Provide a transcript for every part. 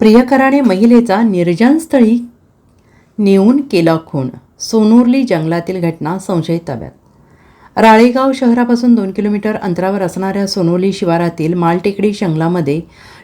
प्रियकराने महिलेचा निर्जनस्थळी नेऊन केला खून. सोनुर्ली जंगलातील घटना संशयित ताब्यात. राळेगाव शहरापासून दोन किलोमीटर अंतरावर असणाऱ्या सोनोली शिवारातील मालटेकडी जंगलामध्ये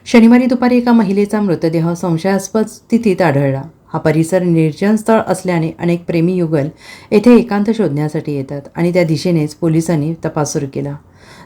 शनिवारी दुपारी एका महिलेचा मृतदेह संशयास्पद स्थितीत आढळला. हा परिसर निर्जन स्थळ असल्याने अनेक प्रेमी युगल येथे एकांत शोधण्यासाठी येतात आणि त्या दिशेनेच पोलिसांनी तपास सुरू केला.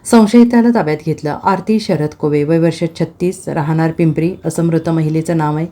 संशयिताला ताब्यात घेतलं. आरती शरद कोवे वय वर्ष छत्तीस राहणार पिंपरी असं मृत महिलेचं नाव आहे.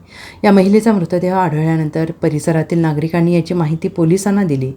या महिलेचा मृतदेह आढळल्यानंतर परिसरातील नागरिकांनी याची माहिती पोलिसांना दिली.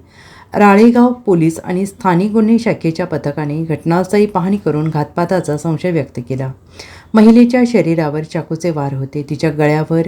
राळेगाव पोलीस आणि स्थानिक गुन्हे शाखेच्या पथकाने घटनास्थळी पाहणी करून घातपाताचा संशय व्यक्त केला. महिलेच्या शरीरावर चाकूचे वार होते. तिच्या गळ्यावर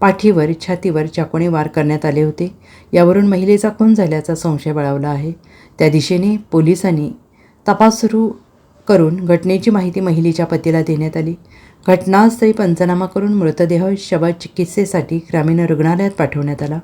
पाठीवर छातीवर चाकूने वार करण्यात आले होते. यावरून महिलेचा खून झाल्याचा संशय बळावला आहे. त्या दिशेने पोलिसांनी तपास सुरू करून घटनेची माहिती महिलेच्या पतीला देण्यात आली. घटनास्थळी पंचनामा करून मृतदेह शवचिकित्सेसाठी ग्रामीण रुग्णालयात पाठवण्यात आला.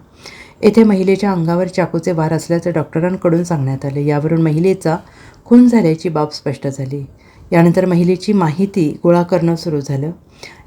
येथे महिलेच्या अंगावर चाकूचे वार असल्याचं डॉक्टरांकडून सांगण्यात आले. यावरून महिलेचा खून झाल्याची बाब स्पष्ट झाली. यानंतर महिलेची माहिती गोळा करणं सुरू झालं.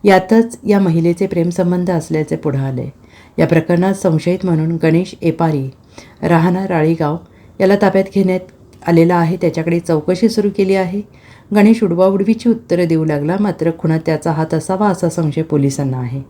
यातच या महिलेचे प्रेमसंबंध असल्याचे पुढं आले या प्रकरणात संशयित म्हणून गणेश एपारी राहणार राळीगाव याला ताब्यात घेण्यात आलेला आहे. त्याच्याकडे चौकशी सुरू केली आहे. गणेश उडवाउडवीची उत्तरं देऊ लागला. मात्र खुणात त्याचा हात असावा असा संशय पोलिसांना आहे.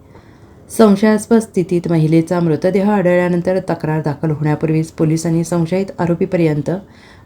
संशयास्पद स्थितीत महिलेचा मृतदेह आढळल्यानंतर तक्रार दाखल होण्यापूर्वीच पोलिसांनी संशयित आरोपीपर्यंत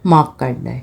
माग काढला आहे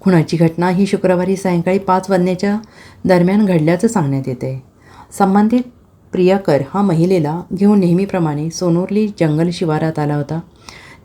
खुणाची घटना ही शुक्रवारी सायंकाळी पाच वाजण्याच्या दरम्यान घडल्याचं सांगण्यात येत आहे संबंधित प्रियकर हा महिलेला घेऊन नेहमीप्रमाणे सोनोर्ली जंगल शिवारात आला होता.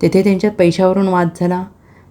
तेथे त्यांच्यात पैशावरून वाद झाला.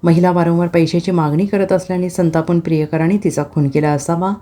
महिला वारंवार पैशाची मागणी करत असल्याने संतापून प्रियकराने तिचा खून केला असावा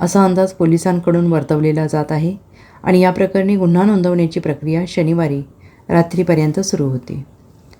असा अंदाज पोलिसांकडून वर्तवलेला जात आहे आणि या प्रकरणी गुन्हा नोंदवण्याची प्रक्रिया शनिवारी रात्रीपर्यंत सुरू होती.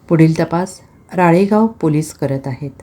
पुढील तपास राळेगाव पोलीस करत आहेत.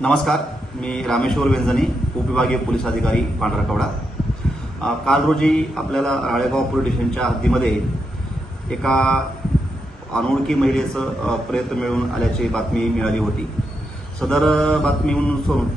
नमस्कार मी रामेश्वर वेंजणे उपविभागीय पोलीस अधिकारी पांढराकवडा. काल रोजी आपल्याला राळेगाव पोलीस स्टेशनच्या हद्दीमध्ये एका अनोळखी महिलेचं प्रयत्न प्रेत मिळून आल्याची बातमी मिळाली होती. सदर बातमीहून सोडून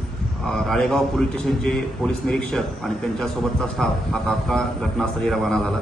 राळेगाव पोलीस स्टेशनचे पोलीस निरीक्षक आणि त्यांच्यासोबतचा स्टाफ हा तात्काळ घटनास्थळी रवाना झाला.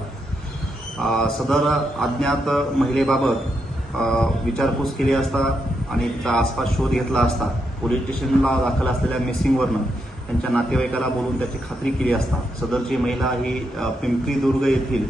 सदर अज्ञात महिलेबाबत विचारपूस केली असता आणि त्या आसपास शोध घेतला असता पोलीस स्टेशनला दाखल असलेल्या मिसिंगवरनं त्यांच्या नातेवाईकाला बोलून त्याची खात्री केली असता सदरची महिला ही पिंपरी दुर्ग येथील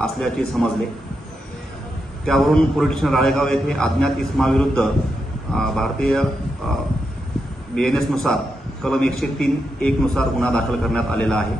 असल्याचे समजले. त्यावरून पोलिटिशन स्टेशन राळेगाव येथे अज्ञात इस्माविरुद्ध भारतीय बी एन एसनुसार कलम एकशे तीन एकनुसार गुन्हा दाखल करण्यात आलेला आहे.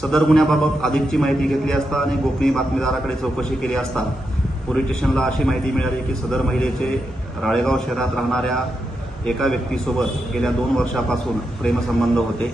सदर गुन्ह्याबाबत अधिकची माहिती घेतली असता आणि गोपनीय बातमीदाराकडे चौकशी केली असता पोलीस स्टेशनला अशी माहिती मिळाली की सदर महिलेचे राळेगाव शहरात राहणाऱ्या एका व्यक्तीसोबत गेल्या दोन वर्षापासून प्रेमसंबंध होते.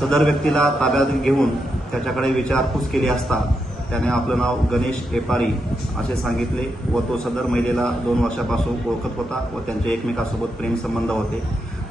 सदर व्यक्तीला ताब्यात घेऊन त्याच्याकडे विचारपूस केली असता त्याने आपलं नाव गणेश एपारी असे सांगितले व तो सदर महिलेला दोन वर्षापासून ओळखत होता व त्यांचे एकमेकासोबत प्रेमसंबंध होते.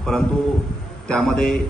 परंतु त्यामध्ये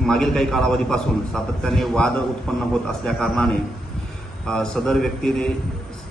मागील काही कालावधीपासून सातत्याने वाद उत्पन्न होत असल्याकारणाने सदर व्यक्तीने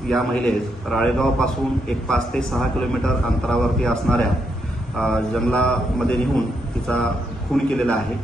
या महिलेस राळेगावपासून एक पाच ते सहा किलोमीटर अंतरावरती असणाऱ्या जंगलामध्ये नेऊन तिचा खून केलेला आहे.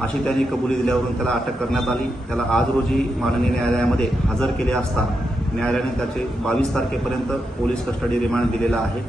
अशी त्यांनी कबुली दिल्यावरून त्याला अटक करण्यात आली. त्याला आज रोजी माननीय न्यायालयामध्ये हजर केले असता न्यायालयाने त्याचे बावीस तारखेपर्यंत पोलीस कस्टडी रिमांड दिलेला आहे.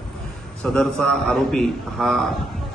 सदरचा आरोपी हा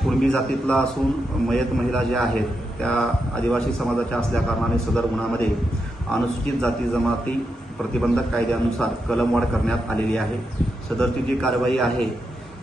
कुणबी जातीतला असून मयत महिला ज्या आहेत त्या आदिवासी समाजाच्या असल्याकारणाने सदर गुन्ह्यामध्ये अनुसूचित जाती जमाती प्रतिबंधक कायद्यानुसार कलमवाढ करण्यात आलेली आहे. सदरची जी कारवाई आहे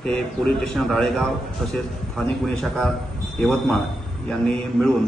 ते पोलीस स्टेशन राळेगाव तसेच स्थानिक गुन्हे शाखा यवतमाळ यांनी मिळून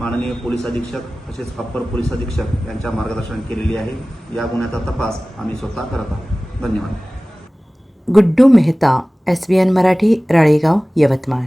माननीय पोलीस अधीक्षक तसेच अप्पर पोलीस अधीक्षक यांच्या मार्गदर्शन केलेली आहे. या गुन्ह्याचा तपास आम्ही स्वतः करत आहोत. धन्यवाद. Guddu Mehta S B N Marathi Ralegaon Yavatmal.